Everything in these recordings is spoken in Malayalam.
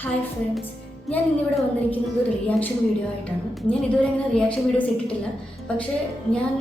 ഹായ് ഫ്രണ്ട്സ് ഞാൻ ഇന്നിവിടെ വന്നിരിക്കുന്നത് ഒരു റിയാക്ഷൻ വീഡിയോ ആയിട്ടാണ്. ഞാൻ ഇതുവരെ അങ്ങനെ റിയാക്ഷൻ വീഡിയോസ് ഇട്ടിട്ടില്ല. പക്ഷേ ഞാൻ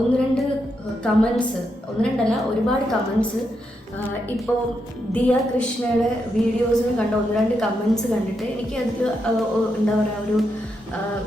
ഒന്ന് രണ്ട് കമൻസ് ഒന്ന് രണ്ടല്ല ഒരുപാട് കമൻസ് ഇപ്പോൾ ദിയ കൃഷ്ണയുടെ വീഡിയോസിൽ കണ്ട. ഒന്ന് രണ്ട് കമൻസ് കണ്ടിട്ട് എനിക്ക് അതിൽ എന്താ പറയുക ഒരു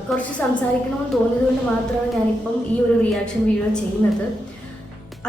കുറച്ച് സംസാരിക്കണമെന്ന് തോന്നിയത് കൊണ്ട് മാത്രമാണ് ഞാനിപ്പം ഈ ഒരു റിയാക്ഷൻ വീഡിയോ ചെയ്യുന്നത്.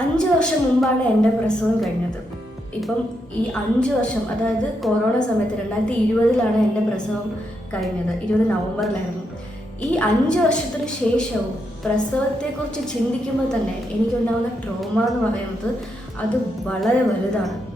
അഞ്ച് വർഷം മുമ്പാണ് എന്റെ പ്രസവം കഴിഞ്ഞത്. ഇപ്പം ഈ അഞ്ച് വർഷം അതായത് കൊറോണ സമയത്ത് രണ്ടായിരത്തി ഇരുപതിലാണ് എന്റെ പ്രസവം കഴിഞ്ഞത്. ഇരുപത് നവംബറിലായിരുന്നു. ഈ അഞ്ച് വർഷത്തിന് ശേഷവും പ്രസവത്തെക്കുറിച്ച് ചിന്തിക്കുമ്പോൾ തന്നെ എനിക്കുണ്ടാകുന്ന ട്രോമ എന്ന് പറയുന്നത് അത് വളരെ വലുതാണ്.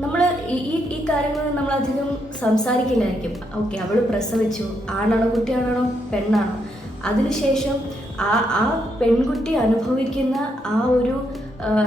നമ്മൾ ഈ ഈ- കാര്യങ്ങൾ നമ്മൾ അധികം സംസാരിക്കില്ലായിരിക്കും. ഓക്കെ അവൾ പ്രസവിച്ചു. ആണാണോ കുട്ടിയാണോ പെണ്ണാണോ? അതിനുശേഷം ആ ആ പെൺകുട്ടി അനുഭവിക്കുന്ന ആ ഒരു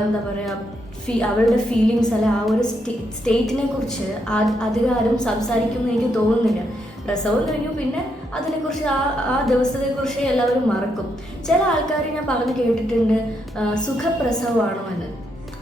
എന്താ പറയുക ഫീ അവളുടെ ഫീലിങ്സ് അല്ലെ ആ ഒരു സ്റ്റേറ്റിനെ കുറിച്ച് അധികം ആരും സംസാരിക്കുമെന്ന് എനിക്ക് തോന്നുന്നില്ല. പ്രസവം കഴിഞ്ഞു പിന്നെ അതിനെക്കുറിച്ച് ആ ആ ദിവസത്തെക്കുറിച്ച് എല്ലാവരും മറക്കും. ചില ആൾക്കാർ ഞാൻ പറഞ്ഞു കേട്ടിട്ടുണ്ട് സുഖപ്രസവമാണോ എന്ന്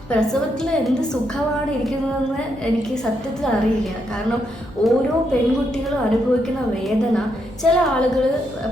പ്രസവത്തിൽ എന്ത് സുഖമാണ് ഇരിക്കുന്നതെന്ന് എനിക്ക് സത്യത്തിൽ അറിയില്ല. കാരണം ഓരോ പെൺകുട്ടികളും അനുഭവിക്കുന്ന വേദന ചില ആളുകൾ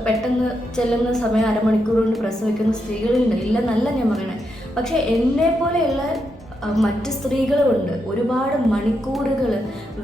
പെട്ടെന്ന് ചെല്ലുന്ന സമയം അരമണിക്കൂർ കൊണ്ട് പ്രസവിക്കുന്ന സ്ത്രീകളുണ്ട് ഇല്ല നല്ല ഞാൻ പറയണേ. പക്ഷേ എന്നെ പോലെയുള്ള മറ്റ് സ്ത്രീകളുമുണ്ട്. ഒരുപാട് മണിക്കൂറുകൾ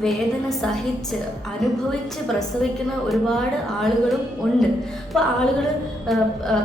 വേദന സഹിച്ച് അനുഭവിച്ച് പ്രസവിക്കുന്ന ഒരുപാട് ആളുകളും ഉണ്ട്. അപ്പോൾ ആളുകൾ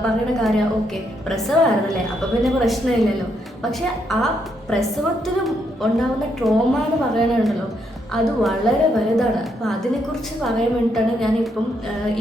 പറയുന്ന കാര്യം ഓക്കെ പ്രസവമായിരുന്നല്ലേ? അപ്പോൾ പിന്നെ പ്രശ്നമില്ലല്ലോ. പക്ഷേ ആ പ്രസവത്തിലും ഉണ്ടാകുന്ന ട്രോമ എന്ന് പറയാനുണ്ടല്ലോ അത് വളരെ വലുതാണ്. അപ്പോൾ അതിനെക്കുറിച്ച് പറയാൻ വേണ്ടിയിട്ടാണ് ഞാനിപ്പം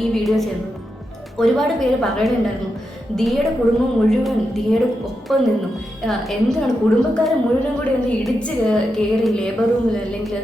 ഈ വീഡിയോ ചെയ്യുന്നത്. ഒരുപാട് പേര് പറയുന്നുണ്ടായിരുന്നു ദിയയുടെ കുടുംബം മുഴുവൻ ദിയയുടെ ഒപ്പം നിന്നും എന്താണ് കുടുംബക്കാരെ മുഴുവൻ കൂടി ഒന്ന് ഇടിച്ച് കയറി ലേബർ റൂമിൽ അല്ലെങ്കിൽ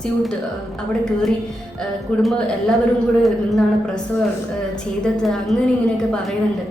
സ്യൂട്ട് അവിടെ കയറി കുടുംബം എല്ലാവരും കൂടെ നിന്നാണ് പ്രസവം ചെയ്തത്. അങ്ങനെ ഇങ്ങനെയൊക്കെ പറയുന്നുണ്ട്.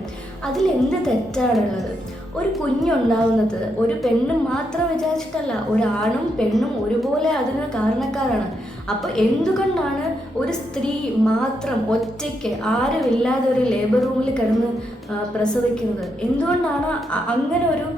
അതിൽ എന്ത് തെറ്റാണുള്ളത്? ഒരു കുഞ്ഞുണ്ടാവുന്നത് ഒരു പെണ്ണ് മാത്രം വിചാരിച്ചിട്ടല്ല ഒരാണും പെണ്ണും ഒരുപോലെ അതിന് കാരണക്കാരാണ്. അപ്പോൾ എന്തുകൊണ്ടാണ് ഒരു സ്ത്രീ മാത്രം ഒറ്റയ്ക്ക് ആരുമില്ലാതെ ഒരു ലേബർ റൂമിൽ കിടന്ന് പ്രസവിക്കുന്നത്? എന്തുകൊണ്ടാണ് അങ്ങനെ ഒരു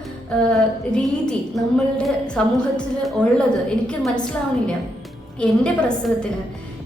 രീതി നമ്മളുടെ സമൂഹത്തിൽ ഉള്ളത്? എനിക്ക് മനസ്സിലാവുന്നില്ല. എന്റെ പ്രസവത്തിന്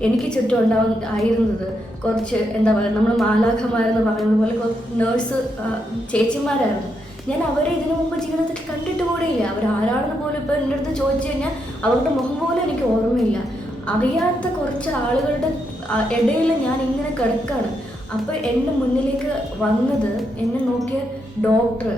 എനിക്ക് ചുറ്റും ഉണ്ടാവും ആയിരുന്നത് കുറച്ച് എന്താ പറയുക നമ്മൾ മാലാഖമാരെന്ന് പറയുന്നത് പോലെ നേഴ്സ് ചേച്ചിമാരായിരുന്നു. ഞാൻ അവരെ ഇതിനു മുമ്പ് ജീവിതത്തിൽ കണ്ടിട്ട് കൂടെയില്ല. അവർ ആരാണെന്ന് പോലും ഇപ്പോൾ എന്റെ അടുത്ത് ചോദിച്ചു കഴിഞ്ഞാൽ അവരുടെ മുഖം പോലും എനിക്ക് ഓർമ്മയില്ല. അറിയാത്ത കുറച്ച് ആളുകളുടെ ഇടയിൽ ഞാൻ ഇങ്ങനെ കിടക്കാണ്. അപ്പോൾ എന്റെ മുന്നിലേക്ക് വന്നത് എന്നെ നോക്കിയ ഡോക്ടർ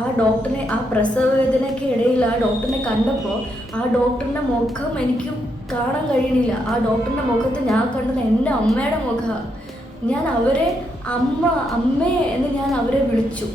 ആ ഡോക്ടറിനെ ആ പ്രസവവേദനയ്ക്ക് ഇടയിൽ ആ ഡോക്ടറിനെ കണ്ടപ്പോൾ ആ ഡോക്ടറിന്റെ മുഖം എനിക്ക് കാണാൻ കഴിയണില്ല. ആ ഡോക്ടറിന്റെ മുഖത്ത് ഞാൻ കണ്ടത് എന്റെ അമ്മയുടെ മുഖമാണ് ഞാൻ അവരെ അമ്മ അമ്മയെ എന്ന് ഞാൻ അവരെ വിളിച്ചു.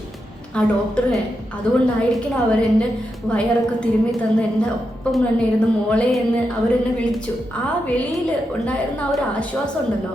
ആ ഡോക്ടറിനെ അതുകൊണ്ടായിരിക്കണം അവരെന്റെ വയറൊക്കെ തിരുമ്മി തന്ന് എന്റെ ഒപ്പം തന്നെ ഇരുന്ന് മോളെ എന്ന് അവരെന്നെ വിളിച്ചു. ആ വെളിയിൽ ഉണ്ടായിരുന്ന ആ ഒരു ആശ്വാസം ഉണ്ടല്ലോ.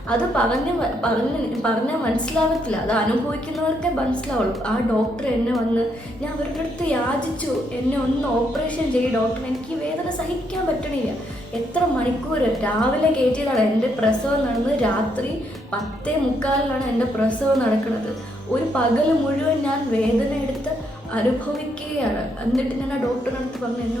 അത് പറഞ്ഞ് പറഞ്ഞ് പറഞ്ഞാൽ മനസ്സിലാകത്തില്ല അത് അനുഭവിക്കുന്നവർക്കേ മനസ്സിലാവുള്ളൂ. ആ ഡോക്ടർ എന്നെ വന്ന് ഞാൻ അവരുടെ അടുത്ത് യാചിച്ചു. എന്നെ ഒന്ന് ഓപ്പറേഷൻ ചെയ്യും ഡോക്ടർ എനിക്ക് വേദന സഹിക്കാൻ പറ്റണില്ല. എത്ര മണിക്കൂർ രാവിലെ കയറ്റിയതാണ് എന്റെ പ്രസവം നടന്നത് രാത്രി പത്തേ മുക്കാലിലാണ് എന്റെ പ്രസവം നടക്കുന്നത്. ഒരു പകൽ മുഴുവൻ ഞാൻ വേദന എടുത്ത് അനുഭവിക്കുകയാണ്. എന്നിട്ട് ഞാൻ ആ ഡോക്ടറിന്റെ അടുത്ത് പറഞ്ഞു എന്നെ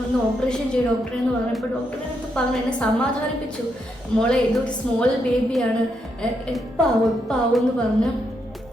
ഒന്ന് ഓപ്പറേഷൻ ചെയ്യും ഡോക്ടറെ എന്ന് പറഞ്ഞപ്പോൾ ഡോക്ടറിന്റെ അടുത്ത് പറഞ്ഞു എന്നെ സമാധാനിപ്പിച്ചു. മോളെ ഇതൊരു സ്മോൾ ബേബിയാണ് എപ്പോൾ ആവും എപ്പോൾ ആവും എന്ന് പറഞ്ഞ്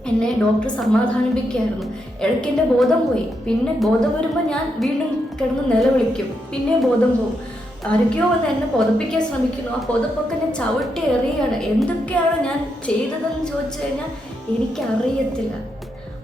എന്നെ ഡോക്ടർ സമാധാനിപ്പിക്കുകയായിരുന്നു. ഇടയ്ക്ക് എന്റെ ബോധം പോയി. പിന്നെ ബോധം വരുമ്പോൾ ഞാൻ വീണ്ടും കിടന്ന് നിലവിളിക്കും. പിന്നെ ബോധം പോകും ആരൊക്കെയോ വന്ന് എന്നെ പുതപ്പിക്കാൻ ശ്രമിക്കുന്നു. ആ പുതപ്പൊക്കെ ഞാൻ ചവിട്ടി എറിയുകയാണ്. എന്തൊക്കെയാണ് ഞാൻ ചെയ്തതെന്ന് ചോദിച്ചു കഴിഞ്ഞാൽ എനിക്കറിയത്തില്ല.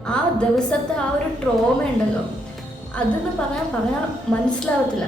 ആ ദിവസത്തെ ആ ഒരു ട്രോമ ഉണ്ടല്ലോ. അതെന്ന് പറയാൻ പറയാൻ മനസ്സിലാവത്തില്ല.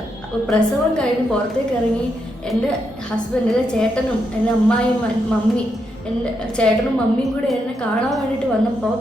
പ്രസവം കഴിഞ്ഞ് പുറത്തേക്ക് ഇറങ്ങി എന്റെ ഹസ്ബൻഡ് എന്റെ ചേട്ടനും എന്റെ അമ്മായും മമ്മി എന്റെ ചേട്ടനും മമ്മിയും കൂടെ എന്നെ കാണാൻ വേണ്ടിയിട്ട് വന്നപ്പോൾ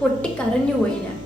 പൊട്ടിക്കരഞ്ഞു പോയി ഞാൻ.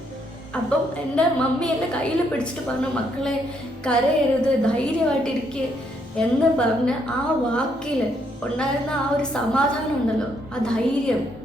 അപ്പം എന്റെ മമ്മി എന്റെ കയ്യിൽ പിടിച്ചിട്ട് പറഞ്ഞു മക്കളെ കരയരുത് ധൈര്യമായിട്ടിരിക്കുക എന്ന് പറഞ്ഞ ആ വാക്കിൽ ഉണ്ടായിരുന്ന ആ ഒരു സമാധാനം ഉണ്ടല്ലോ ആ ധൈര്യം.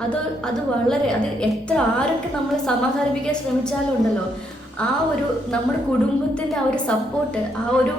അത് അത് വളരെ അത് എത്ര ആരൊക്കെ നമ്മൾ സമാധാനിപ്പിക്കാൻ ശ്രമിച്ചാലും ഉണ്ടല്ലോ. ആ ഒരു നമ്മുടെ കുടുംബത്തിന്റെ ആ ഒരു സപ്പോർട്ട് ആ ഒരു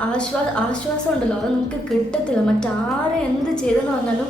ആശ്വാ ആശ്വാസം ഉണ്ടല്ലോ. അത് നമുക്ക് കിട്ടത്തില്ല. മറ്റാരെ എന്ത് ചെയ്തെന്ന് പറഞ്ഞാലും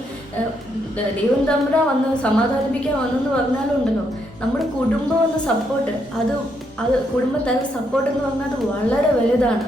ദൈവം തമ്പ്ര വന്ന് സമാധാനിപ്പിക്കാൻ വന്നെന്ന് പറഞ്ഞാലും ഉണ്ടല്ലോ. നമ്മുടെ കുടുംബം എന്ന സപ്പോർട്ട് അത് അത് കുടുംബം തരുന്ന സപ്പോർട്ട് എന്ന് പറഞ്ഞാൽ അത് വളരെ വലുതാണ്.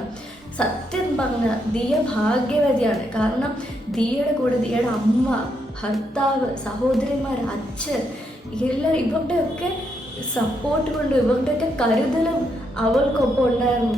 സത്യം പറഞ്ഞ ദിയ ഭാഗ്യവതിയാണ്. കാരണം ദിയയുടെ കൂടെ ദിയയുടെ അമ്മ ഭർത്താവ് സഹോദരിമാർ അച്ഛൻ എല്ലാവരും ഇവരുടെയൊക്കെ സപ്പോർട്ട് കൊണ്ടും ഇവരുടെയൊക്കെ കരുതലും അവൾക്കൊപ്പം ഉണ്ടായിരുന്നു.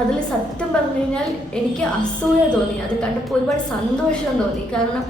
അതിൽ സത്യം പറഞ്ഞു കഴിഞ്ഞാൽ എനിക്ക് അസൂയ തോന്നി. അത് കണ്ടപ്പോൾ ഒരുപാട് സന്തോഷം തോന്നി. കാരണം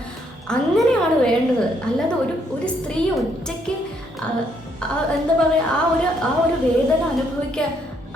അങ്ങനെയാണ് വേണ്ടത്. അല്ലാതെ ഒരു ഒരു സ്ത്രീ ഒറ്റയ്ക്ക് എന്താ പറയുക ആ ഒരു ആ ഒരു വേദന അനുഭവിക്കാൻ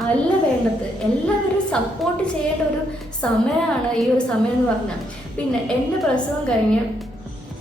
അല്ല വേണ്ടത്. എല്ലാവരും സപ്പോർട്ട് ചെയ്യേണ്ട ഒരു സമയമാണ് ഈ ഒരു സമയം എന്ന് പറഞ്ഞാൽ. പിന്നെ എന്റെ പ്രസവം കഴിഞ്ഞ്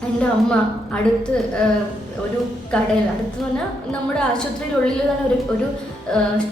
എന്റെ അമ്മ അടുത്ത് ഒരു കടയിൽ അടുത്ത് പറഞ്ഞാൽ നമ്മുടെ ആശുപത്രിയിലുള്ളിൽ തന്നെ ഒരു ഒരു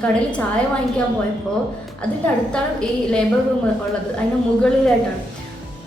കടയിൽ ചായ വാങ്ങിക്കാൻ പോയപ്പോൾ അതിന്റെ അടുത്താണ് ഈ ലേബർ റൂം ഉള്ളത് അതിന്റെ മുകളിലായിട്ടാണ്.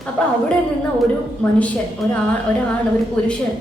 അപ്പോൾ അവിടെ നിന്ന് ഒരു മനുഷ്യൻ ഒരാ ഒരാണ് ഒരു പുരുഷൻ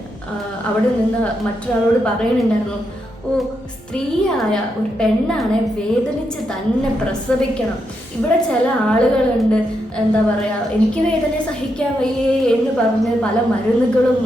അവിടെ നിന്ന് മറ്റൊരാളോട് പറയുന്നുണ്ടായിരുന്നു ഓ സ്ത്രീയായ ഒരു പെണ്ണാണ് വേദനിച്ച് തന്നെ പ്രസവിക്കണം. ഇവിടെ ചില ആളുകളുണ്ട് എന്താ പറയുക എനിക്ക് വേദന സഹിക്കാൻ വയ്യേ എന്ന് പറഞ്ഞ് പല മരുന്നുകളും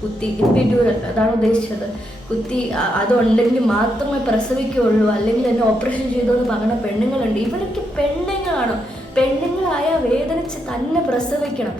കുത്തി എപ്പിഡ്യൂറൽ അതാണ് ഉദ്ദേശിച്ചത്. കുത്തി അതുണ്ടെങ്കിൽ മാത്രമേ പ്രസവിക്കുകയുള്ളൂ അല്ലെങ്കിൽ എന്നെ ഓപ്പറേഷൻ ചെയ്തു എന്ന് പറയുന്ന പെണ്ണുങ്ങളുണ്ട്. ഇവരൊക്കെ പെണ്ണുങ്ങളാണോ? പെണ്ണുങ്ങളായ വേദനിച്ച് തന്നെ പ്രസവിക്കണം.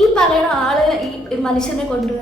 ഈ പറയുന്ന ആൾ ഈ മനുഷ്യനെ കൊണ്ട്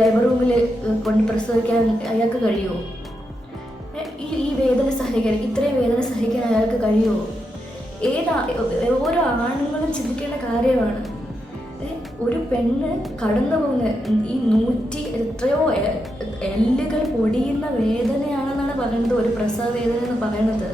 ലേബർ റൂമിൽ കൊണ്ട് പ്രസവിക്കാൻ അയാൾക്ക് കഴിയുമോ ഈ ഈ വേദന സഹിക്കാൻ ഇത്രയും വേദന സഹിക്കാൻ അയാൾക്ക് കഴിയുമോ ഏതാ ഓരോ ആണുങ്ങളും ചിന്തിക്കേണ്ട കാര്യമാണ്. ഒരു പെണ്ണ് കടന്നു പോകുന്ന ഈ നൂറ്റി എത്രയോ എല്ലുകൾ പൊടിയുന്ന വേദനയാണെന്നാണ് പറയുന്നത് ഒരു പ്രസവ വേദന എന്ന് പറയുന്നത്.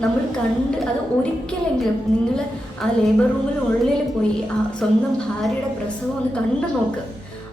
നമ്മൾ കണ്ട് അത് ഒരിക്കലെങ്കിലും നിങ്ങൾ ആ ലേബർ റൂമിൽ ഉള്ളിൽ പോയി ആ സ്വന്തം ഭാര്യയുടെ പ്രസവം ഒന്ന് കണ്ടു നോക്ക്.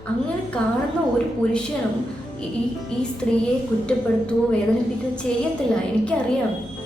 അങ്ങനെ കാണുന്ന ഒരു പുരുഷനും ഈ- ഈ സ്ത്രീയെ കുറ്റപ്പെടുത്തുകയോ വേദനിപ്പിക്കുകയോ ചെയ്യത്തില്ല. എനിക്കറിയാം.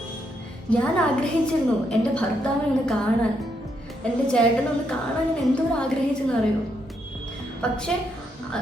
ഞാൻ ആഗ്രഹിച്ചിരുന്നു എന്റെ ഭർത്താവിനെ ഒന്ന് കാണാൻ. എന്റെ ചേട്ടനെ ഒന്ന് കാണാൻ ഞാൻ എന്തോ ആഗ്രഹിച്ചെന്ന് അറിയോ? പക്ഷേ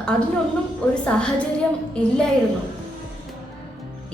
അതിനൊന്നും ഒരു സാഹചര്യം ഇല്ലായിരുന്നു.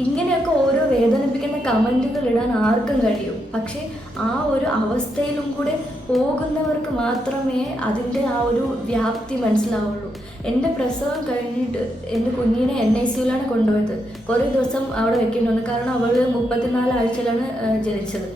ഇങ്ങനെയൊക്കെ ഓരോ വേദനിപ്പിക്കുന്ന കമന്റുകൾ ഇടാൻ ആർക്കും കഴിയും. പക്ഷേ ആ ഒരു അവസ്ഥയിലും കൂടെ പോകുന്നവർക്ക് മാത്രമേ അതിന്റെ ആ ഒരു വ്യാപ്തി മനസ്സിലാവുള്ളൂ. എന്റെ പ്രസവം കഴിഞ്ഞിട്ട് എന്റെ കുഞ്ഞിനെ എൻ ഐ സിയിലാണ് കൊണ്ടുപോയത്. കുറേ ദിവസം അവിടെ വെക്കേണ്ടി വന്നു കാരണം അവൾ മുപ്പത്തിനാല് ആഴ്ചയിലാണ് ജനിച്ചത്.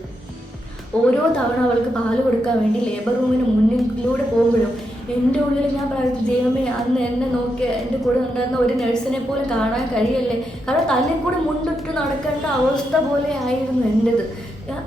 ഓരോ തവണ അവൾക്ക് പാൽ കൊടുക്കാൻ വേണ്ടി ലേബർ റൂമിന് മുന്നിലൂടെ പോകുമ്പോഴും എന്റെ ഉള്ളിൽ ഞാൻ പ്രാർത്ഥിച്ചു ദൈവമേ അന്ന് എന്നെ നോക്കി എന്റെ കൂടെ ഉണ്ടായിരുന്ന ഒരു നഴ്സിനെ പോലും കാണാൻ കഴിയല്ലേ? കാരണം തന്നെ കൂടെ മുണ്ടിട്ട് നടക്കേണ്ട അവസ്ഥ പോലെ ആയിരുന്നു എന്റെത്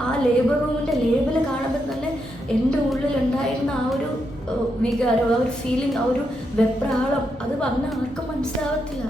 ആ ലേബർ റൂമിന്റെ ലേബിൾ കാണുമ്പോൾ തന്നെ എന്റെ ഉള്ളിൽ ഉണ്ടായിരുന്ന ആ ഒരു വികാരം ആ ഒരു ഫീലിംഗ് ആ ഒരു വെപ്രാളം അത് പറഞ്ഞാൽ ആർക്കും മനസ്സിലാവത്തില്ല.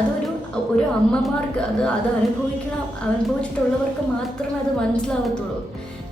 അതൊരു ഒരു അമ്മമാർക്ക് അത് അത് അനുഭവിക്കണം അനുഭവിച്ചിട്ടുള്ളവർക്ക് മാത്രമേ അത് മനസ്സിലാവത്തുള്ളൂ.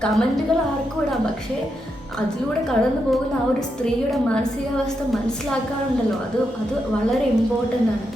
കമന്റുകൾ ആർക്കും ഇടാം. പക്ഷേ അതിലൂടെ കടന്നു പോകുന്ന ആ ഒരു സ്ത്രീയുടെ മാനസികാവസ്ഥ മനസ്സിലാക്കാറുണ്ടല്ലോ. അത് അത് വളരെ ഇമ്പോർട്ടന്റ് ആണ്.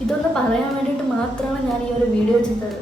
ഇതൊന്ന് പറയാൻ വേണ്ടിയിട്ട് മാത്രമാണ് ഞാൻ ഈ ഒരു വീഡിയോ ചെയ്തത്.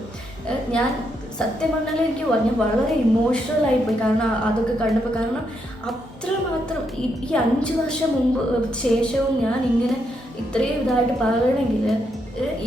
ഞാൻ സത്യം പറഞ്ഞാൽ എനിക്ക് ഞാൻ വളരെ ഇമോഷണൽ ആയിപ്പോയി. കാരണം അതൊക്കെ കണ്ടപ്പോൾ. കാരണം അത്രമാത്രം ഈ അഞ്ച് വർഷം മുമ്പ് ശേഷവും ഞാൻ ഇങ്ങനെ ഇത്രയും ഇതായിട്ട് പറയണമെങ്കിൽ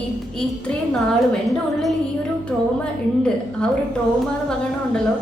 ഈ ഇത്രയും നാളും എന്റെ ഉള്ളിൽ ഈ ഒരു ട്രോമ ഉണ്ട്. ആ ഒരു ട്രോമ എന്ന് പറയണമുണ്ടല്ലോ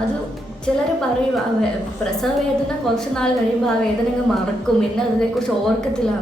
അത് ചിലർ പറയും പ്രസവ വേദന കുറച്ച് നാൾ കഴിയുമ്പോൾ ആ വേദന അങ്ങ് മറക്കും. പിന്നെ അതിനെക്കുറിച്ച് ഓർക്കത്തില്ല.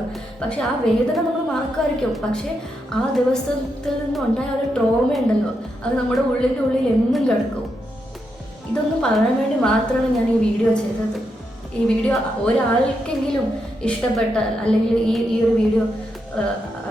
പക്ഷെ ആ വേദന നമ്മൾ മറക്കുമായിരിക്കും. പക്ഷെ ആ ദിവസത്തിൽ നിന്നും ഉണ്ടായ ഒരു ട്രോമ ഉണ്ടല്ലോ. അത് നമ്മുടെ ഉള്ളിന്റെ ഉള്ളിൽ എന്നും കിടക്കും. ഇതൊന്നും പറയാൻ വേണ്ടി മാത്രമാണ് ഞാൻ ഈ വീഡിയോ ചെയ്തത്. ഈ വീഡിയോ ഒരാൾക്കെങ്കിലും ഇഷ്ടപ്പെട്ട അല്ലെങ്കിൽ ഈ ഈ ഒരു വീഡിയോ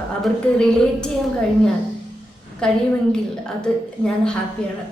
അവർക്ക് റിലേറ്റ് ചെയ്യാൻ കഴിഞ്ഞാൽ കഴിയുമെങ്കിൽ അത് ഞാൻ ഹാപ്പിയാണ്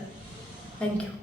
താങ്ക് യു